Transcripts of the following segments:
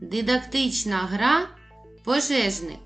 дидактична гра пожежник.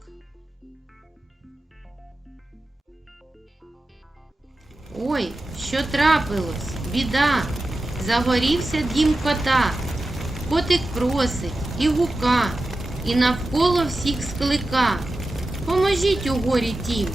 Ой, що трапилось? Біда! Загорівся дім кота. Котик просить і гука, і навколо всіх склика. Поможіть у горі тім,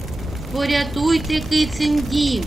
порятуйте кицин дім.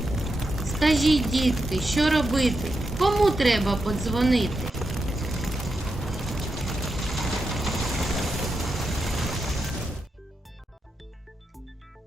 Скажіть, дітки, що робити? Кому треба подзвонити?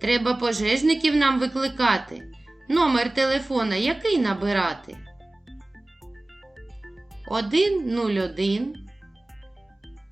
Треба пожежників нам викликати. Номер телефона який набирати? 101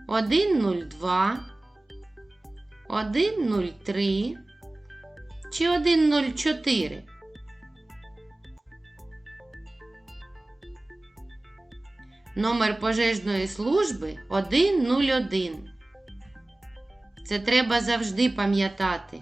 102 103 чи 104? Номер пожежної служби 101. Це треба завжди пам'ятати.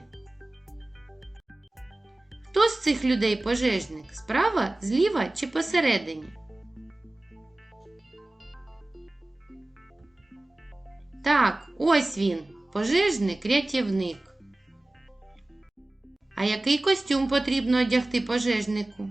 Хто з цих людей пожежник? Справа, зліва чи посередині? Так, ось він, пожежник-рятівник. А який костюм потрібно одягти пожежнику?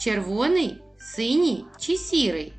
Червоний, синій чи сірий?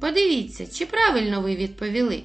Подивіться, чи правильно ви відповіли.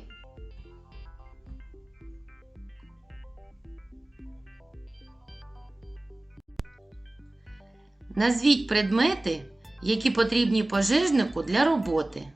Назвіть предмети, які потрібні пожежнику для роботи.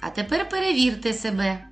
А тепер перевірте себе.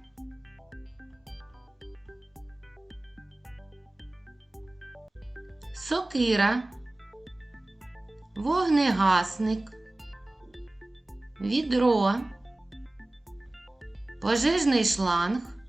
Сокира, вогнегасник, відро, пожежний шланг,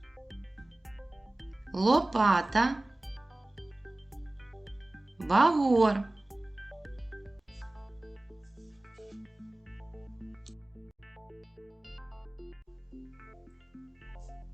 лопата, багор.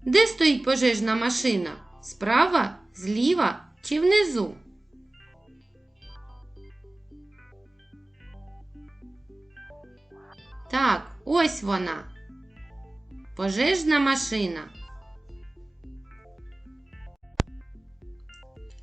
Де стоїть пожежна машина? Справа, зліва чи внизу? Так, ось вона. Пожежна машина.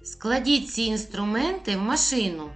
Складіть ці інструменти в машину.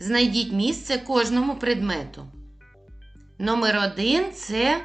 Знайдіть місце кожному предмету. Номер один це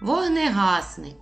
вогнегасник.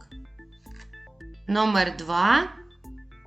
Номер два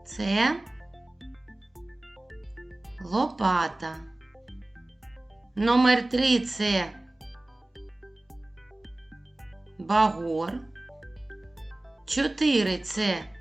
це лопата. Номер три це багор. Чотири це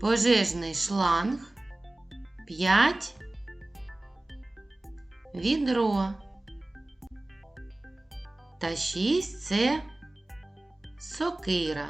пожежний шланг. П'ять відро. Та шість це сокира.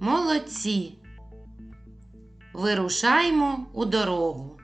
Молодці. Вирушаймо у дорогу.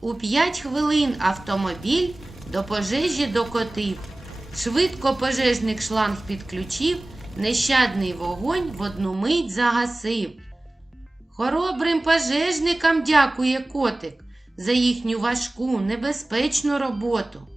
У п'ять хвилин автомобіль до пожежі докотив. Швидко пожежник шланг підключив, нещадний вогонь в одну мить загасив. Хоробрим пожежникам дякує котик за їхню важку, небезпечну роботу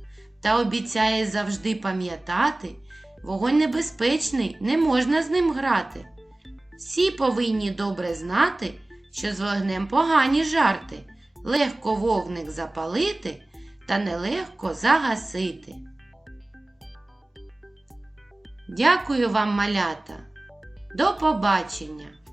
та обіцяє завжди пам'ятати, вогонь небезпечний, не можна з ним грати. Всі повинні добре знати, що з вогнем погані жарти, легко вогник запалити та нелегко загасити. Дякую вам, малята. До побачення!